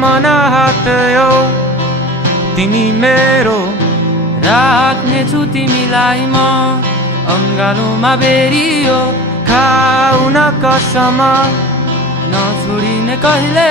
मन हातयो तिमी मेरो राख्नेछु तिमीलाई म अङ्गालोमा बेरियो। खाउन कसम नछोडिने कहिले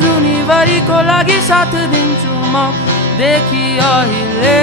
जुनीभरिको लागि साथ दिन्छु म। देखि अहिले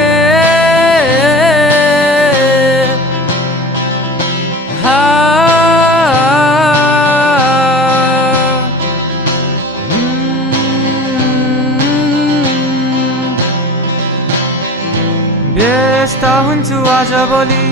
व्यस्त हुन्छु आज भोलि।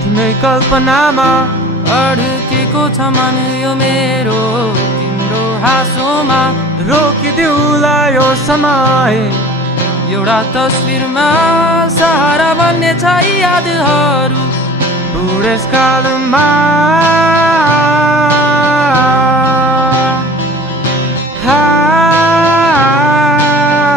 तिम्रै कल्पनामा अड्केको छ मन यो मेरो। तिम्रो हाँसोमा रोकिदेऊला यो समय। एउटा तस्विरमा सहारा बन्ने छ यादहरू। बुढेसकालमा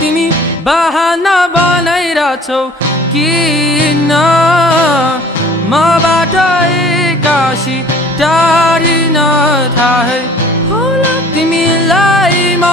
तिमी बहाना बनाइरहेछौ किन? मबाट एक्कासी टाढिन थाहै। होला तिमीलाई म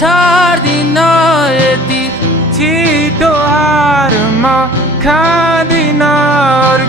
छाड्दिन यति छिटो हारमा खाँदिन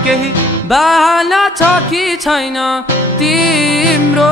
केही बहाना छ कि छैन तिम्रो?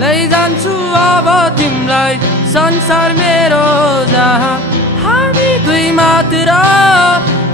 लैजान्छु अब संसार मेरो जहाँ हामी दुई मात्र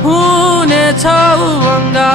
हुनेछौ अङ्गा।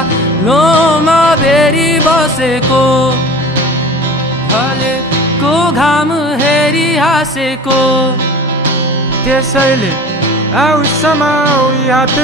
लोमा बेरी बसेको फलेको घाम हेरी हाँसेको। त्यसैले आउ समाउ याद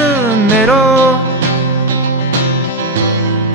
मेरो।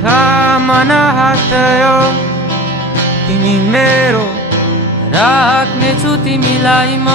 थाहा मन हातयो तिमी मेरो। राख्नेछु तिमीलाई म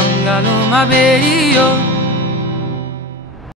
अङ्गालोमा बेरियो